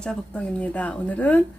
여자 복덩입니다. 오늘은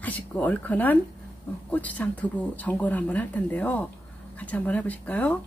맛있고 얼큰한 어, 고추장 두부 전골을 한번 할 텐데요. 같이 한번 해보실까요?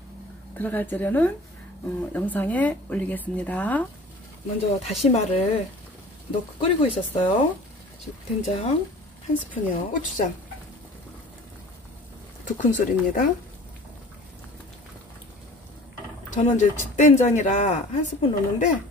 들어갈 재료는 어, 영상에 올리겠습니다. 먼저 다시마를 넣고 끓이고 있었어요. 된장 한 스푼이요. 고추장 두 큰술입니다. 저는 이제 집된장이라 한 스푼 넣는데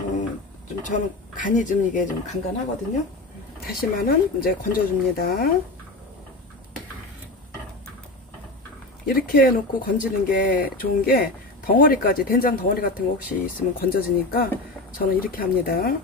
음, 좀 저는 간이 좀 이게 좀 간간하거든요. 다시마는 이제 건져줍니다. 이렇게 놓고 건지는 게 좋은 게 덩어리까지 된장 덩어리 같은 거 혹시 있으면 건져지니까 저는 이렇게 합니다.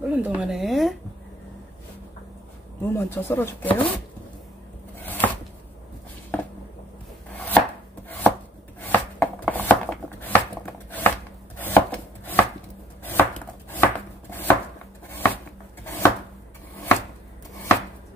끓는 동안에 무 먼저 썰어줄게요.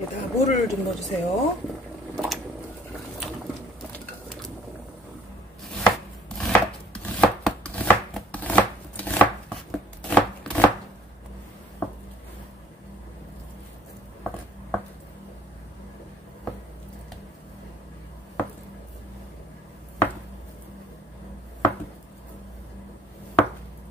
여기다 물을 좀 넣어주세요.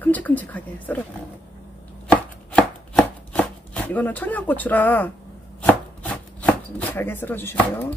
큼직큼직하게 썰어. 이거는 청양고추라 좀 잘게 썰어주시고요.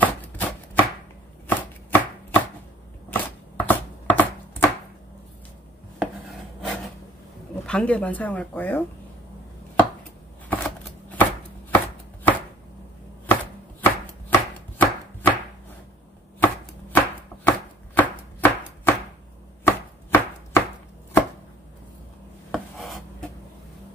반 개만 사용할 거예요.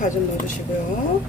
양파 좀 넣어주시고요.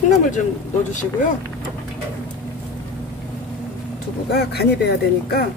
콩나물 좀 넣어주시고요. 두부가 간이 배야 되니까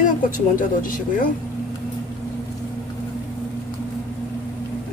청양고추 먼저 넣어주시고요.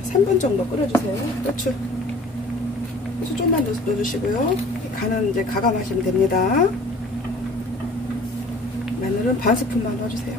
3분 정도 끓여주세요. 고추. 고추 좀만 넣어주시고요. 간은 이제 가감하시면 됩니다. 마늘은 반 스푼만 넣어주세요.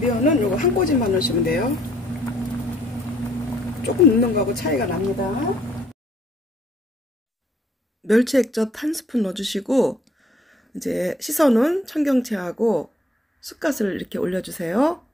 미연은 요거 한 꼬집만 넣으시면 돼요. 조금 넣는 거하고 차이가 납니다. 멸치 액젓 한 스푼 넣어주시고 이제 씻어놓은 청경채하고 쑥갓을 이렇게 올려주세요.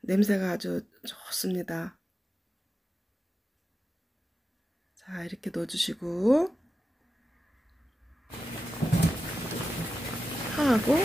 냄새가 아주 좋습니다. 자 이렇게 넣어주시고 파하고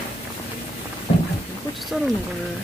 고추 썰어놓은 거를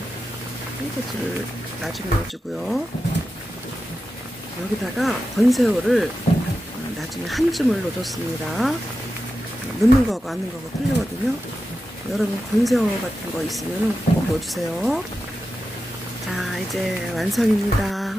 홍고추를 나중에 넣어주고요. 여기다가 건새우를 나중에 한 줌을 넣어줬습니다. 넣는 거하고 안 넣는 거하고 틀리거든요. 여러분 건새우 같은 거 있으면 꼭 넣어주세요. 자 이제 완성입니다.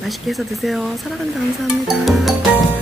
맛있게 해서 드세요. 사랑한다 감사합니다.